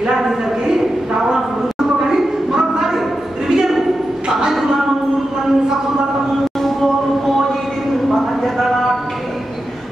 ఇలా నిజానికి రావాల్సి కానీ మరొకసారి రివిజన్.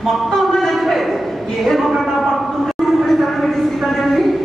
మొత్తం చనిపోయేది ఏ ఒకట పట్టుకుని చదివేసి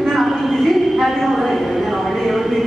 నేను అనిపించి హ్యాపీగా మొదలైంది నేను ఒకటే ఏమిటి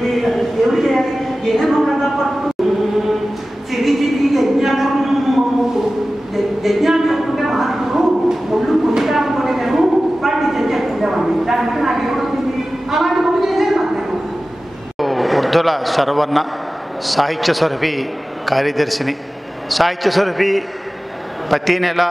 ఏమి చేయాలి? ఏ ఒకట పట్టు చిరి యజ్ఞాకం అలాంటి పనులు చేసేది నాకు ఉర్దుల సర్వర్ణ సాహిత్య స్వరూపి కార్యదర్శిని. సాహిత్య స్వరూపి ప్రతి నెల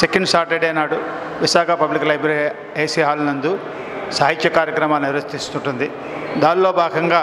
సెకండ్ సాటర్డే నాడు Visakha public library AC hall నందు సాహిత్య కార్యక్రమాన్ని నిర్వర్తిస్తుంటుంది దానిలో భాగంగా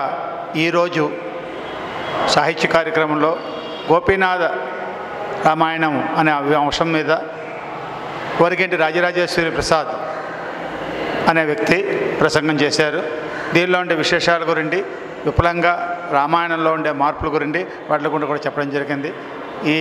ఈరోజు సాహిత్య కార్యక్రమంలో గోపీనాథ రామాయణం అనే అంశం మీద వరిగంటి రాజరాజేశ్వరి ప్రసాద్ అనే వ్యక్తి ప్రసంగం చేశారు. దీనిలో ఉండే విశేషాల గురించి విపులంగా రామాయణంలో ఉండే మార్పుల గురించి వాటి గురించి కూడా చెప్పడం జరిగింది. ఈ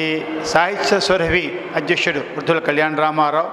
సాహిత్య స్వరవి అధ్యక్షుడు వృద్ధుల కళ్యాణ రామారావు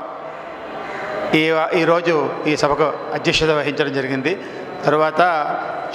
ఈ ఈరోజు ఈ సభకు అధ్యక్షత వహించడం జరిగింది. తరువాత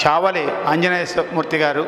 చావలి ఆంజనేయ మూర్తి గారు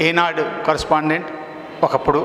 ఈనాడు కరస్పాండెంట్ ఒకప్పుడు.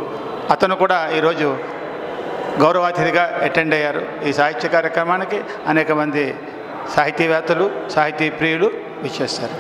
అతను కూడా ఈరోజు గౌరవాతిథిగా అటెండ్ అయ్యారు. ఈ సాహిత్య కార్యక్రమానికి అనేక మంది సాహితీవేత్తలు సాహితీ ప్రియులు విచ్చేస్తారు.